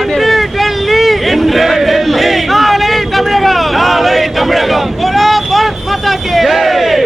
இன்று டெல்லி. இன்று டெல்லி. நாளை தமிழகம். நாளை தமிழகம். போரா பாரத் மாதா கே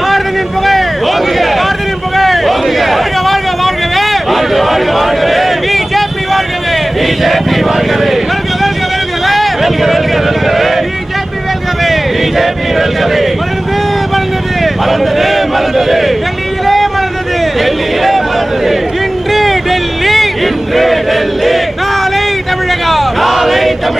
பாரதின் புகழ். பாரதின் புகழ். வாழ்க வாழ்க வாழ்கவே. வாழ்க வாழ்க வாழ்கவே. பிஜேபி வாழ்கவே. பிஜேபி வாழ்கவே.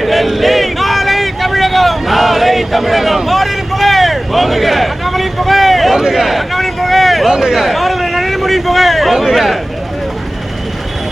டெல்லி. நாளை தமிழகம். நாளை தமிழகம். மாநில புகழ். ஓங்குக. அண்ணாமலை புகழ். ஓங்குக. அண்ணாமலை புகழ். ஓங்குக. பாரத நரேந்திர புகழ். ஓங்குக.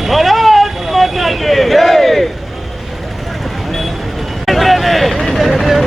பாரத் மாதா கி ஜெய்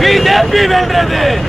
பிஜேபி வென்றது.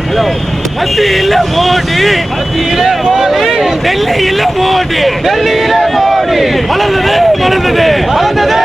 மத்தியில மோடி. மத்தியிலே மோடி. டெல்லியில மோடி. டெல்லியிலே மோடி. மலர்ந்தது தாமரை மலர்ந்தது.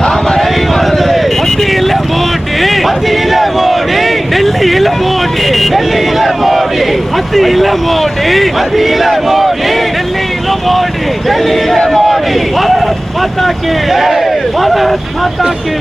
தாமரை மலர்ந்தது மத்தியில மோடி. மத்தியிலே மோடி. டெல்லியில மோடி. டெல்லியிலே மோடி. மத்தியில மோடி. மத்தியிலே மோடி. டெல்லியில மோடி. டெல்லியிலே மோடி. பாரத் மாதா கி. பாரத் மாதா கி.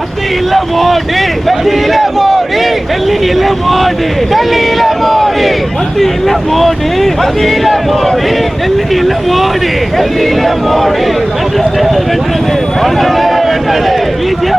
மத்தியில மோடி. மத்தியிலே மோடி. டெல்லியில மோடி. டெல்லியிலே மோடி. மத்தியில மோடி. மத்தியிலே மோடி. டெல்லியில மோடி. டெல்லியிலே மோடி. வென்றது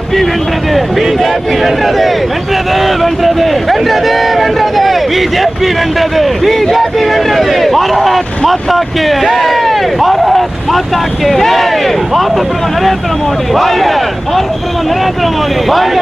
பிஜேபி வென்றது. பிஜேபி வென்றது. வென்றது வென்றது. வென்றது வென்றது. பிஜேபி வென்றது. பிஜேபி வென்றது. பாரத் மாதா கி. ஜெய். பாரத் மாதா கி. ஜெய். பாரத பிரதமர் நரேந்திர மோடி. வாழ்க. பாரத பிரதமர் நரேந்திர மோடி. வாழ்க.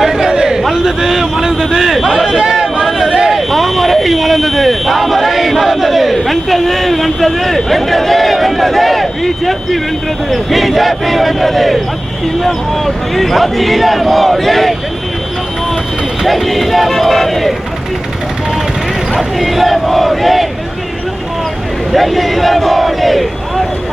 வென்றது. மலர்ந்தது மலர்ந்தது. மலர்ந்தது மலர்ந்தது. தாமரை மலர்ந்தது. தாமரை மலர்ந்தது. வென்றது வென்றது. வென்றது. வென்றது. பிஜேபி வென்றது. பிஜேபி வென்றது. மத்தியில மோடி. மத்தியிலே மோடி.